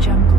jungle.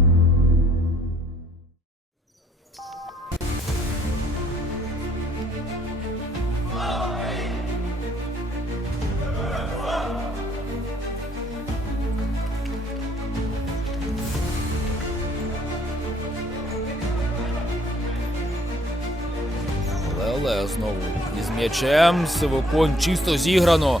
Леле знову із м'ячем. Сивоконь чисто зіграно.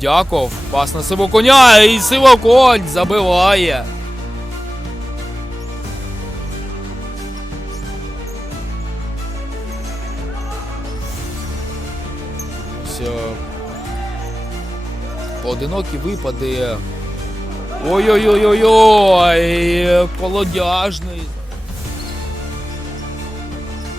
Дяков. Пас на сивоконя і сивоконь забиває. Ось, е, Поодинокі випади. Ой-ой-ой-ой-ой! Колодяжний.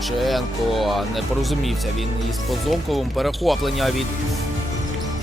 Шевченко не порозумівся. Він із Позовковим перехоплення від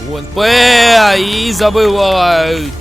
УНП і забивають.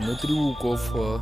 Дмитрюков е,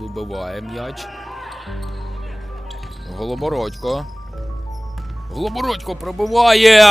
вибиває м'яч. Голобородько. Голобородько пробиває.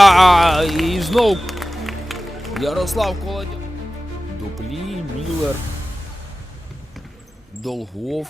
І знов Ярослав Колодя. Дуплі, Міллер. Долгов.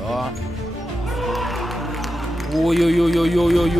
Да. Ой-ой-ой-ой-ой-ой.